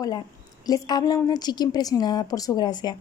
Hola, les habla una chica impresionada por su gracia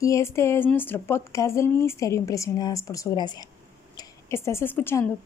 y este es nuestro podcast del Ministerio Impresionadas por su gracia. Estás escuchando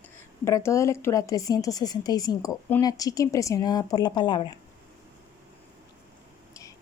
Reto de Lectura 365, una chica impresionada por la palabra.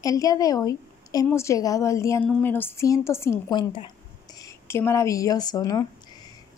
El día de hoy hemos llegado al día número 150. Qué maravilloso, ¿no?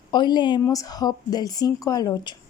Hoy leemos Job del 5 al 8.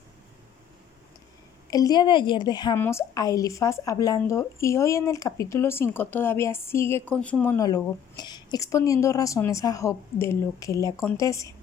El día de ayer dejamos a Elifaz hablando y hoy en el capítulo 5 todavía sigue con su monólogo, exponiendo razones a Job de lo que le acontece.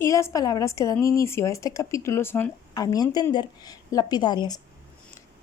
Y las palabras que dan inicio a este capítulo son, a mi entender, lapidarias,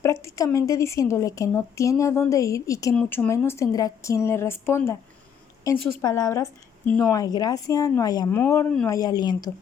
prácticamente diciéndole que no tiene a dónde ir y que mucho menos tendrá quien le responda. En sus palabras, no hay gracia, no hay amor, no hay aliento.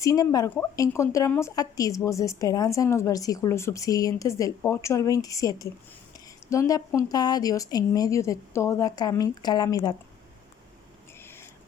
Sin embargo, encontramos atisbos de esperanza en los versículos subsiguientes del 8 al 27, donde apunta a Dios en medio de toda calamidad.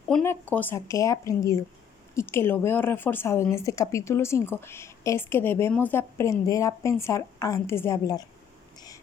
Una cosa que he aprendido y que lo veo reforzado en este capítulo 5 es que debemos de aprender a pensar antes de hablar.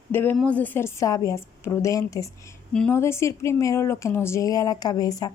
Debemos de ser sabias, prudentes, no decir primero lo que nos llegue a la cabeza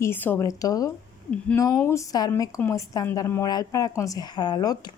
y sobre todo no usarme como estándar moral para aconsejar al otro.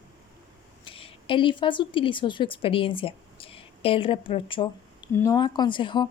Elifaz utilizó su experiencia. Él reprochó, no aconsejó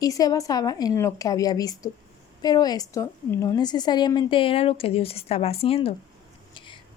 y se basaba en lo que había visto. Pero esto no necesariamente era lo que Dios estaba haciendo.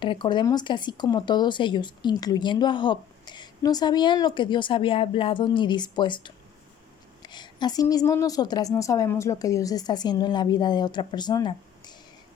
Recordemos que así como todos ellos, incluyendo a Job, no sabían lo que Dios había hablado ni dispuesto. Asimismo nosotras no sabemos lo que Dios está haciendo en la vida de otra persona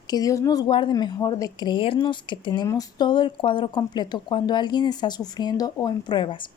que Dios nos guarde mejor de creernos que tenemos todo el cuadro completo cuando alguien está sufriendo o en pruebas.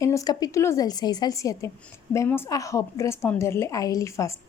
En los capítulos del 6 al 7 vemos a Job responderle a Elifaz.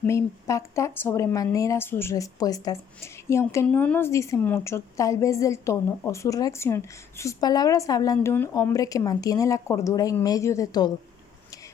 Me impacta sobremanera sus respuestas, y aunque no nos dice mucho, tal vez del tono o su reacción, sus palabras hablan de un hombre que mantiene la cordura en medio de todo.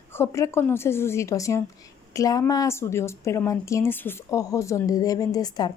Job reconoce su situación clama a su Dios, pero mantiene sus ojos donde deben de estar,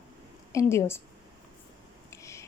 en Dios.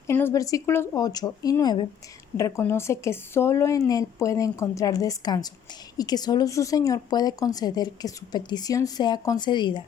En los versículos 8 y 9 reconoce que solo en Él puede encontrar descanso y que solo su Señor puede conceder que su petición sea concedida,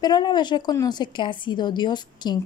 pero a la vez reconoce que ha sido Dios quien,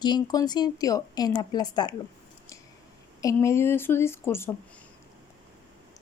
quien consintió en aplastarlo. En medio de su discurso,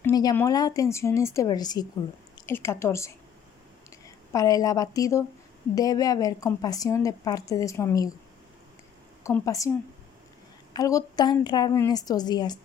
me llamó la atención este versículo, el 14 para el abatido debe haber compasión de parte de su amigo. Compasión. Algo tan raro en estos días.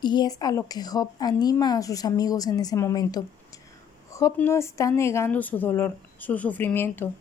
Y es a lo que Job anima a sus amigos en ese momento. Job no está negando su dolor, su sufrimiento,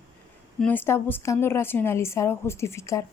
no está buscando racionalizar o justificar.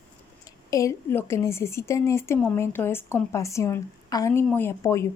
Él lo que necesita en este momento es compasión, ánimo y apoyo.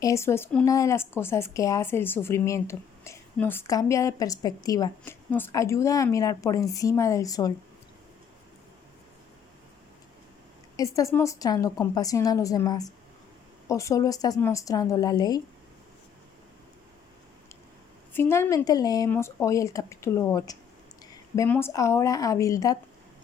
Eso es una de las cosas que hace el sufrimiento nos cambia de perspectiva, nos ayuda a mirar por encima del sol. ¿Estás mostrando compasión a los demás o solo estás mostrando la ley? Finalmente leemos hoy el capítulo 8. Vemos ahora a Bildad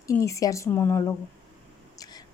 iniciar su monólogo.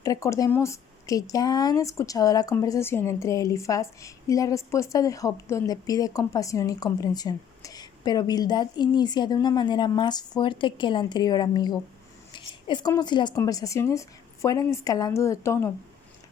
Recordemos que ya han escuchado la conversación entre Elifaz y la respuesta de Job donde pide compasión y comprensión pero Bildad inicia de una manera más fuerte que el anterior amigo. Es como si las conversaciones fueran escalando de tono.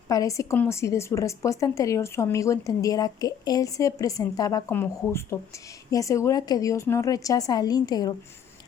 Parece como si de su respuesta anterior su amigo entendiera que él se presentaba como justo y asegura que Dios no rechaza al íntegro,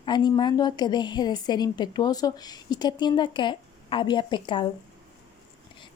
animando a que deje de ser impetuoso y que atienda que había pecado.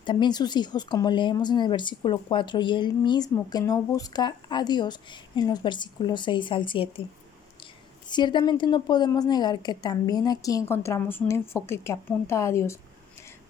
También sus hijos, como leemos en el versículo 4, y él mismo que no busca a Dios en los versículos 6 al 7. Ciertamente no podemos negar que también aquí encontramos un enfoque que apunta a Dios,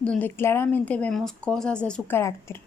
donde claramente vemos cosas de su carácter.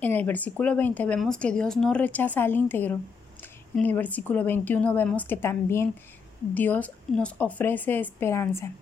En el versículo 20 vemos que Dios no rechaza al íntegro. En el versículo 21 vemos que también Dios nos ofrece esperanza.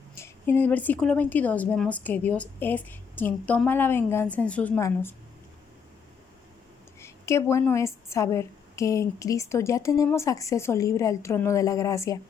Y en el versículo 22 vemos que Dios es quien toma la venganza en sus manos. Qué bueno es saber que en Cristo ya tenemos acceso libre al trono de la gracia.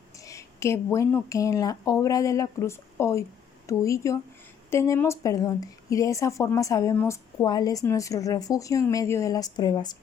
Qué bueno que en la obra de la cruz hoy tú y yo tenemos perdón y de esa forma sabemos cuál es nuestro refugio en medio de las pruebas.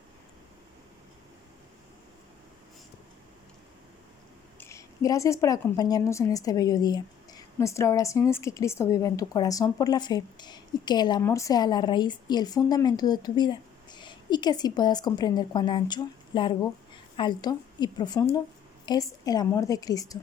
Gracias por acompañarnos en este bello día. Nuestra oración es que Cristo viva en tu corazón por la fe y que el amor sea la raíz y el fundamento de tu vida, y que así puedas comprender cuán ancho, largo, alto y profundo es el amor de Cristo.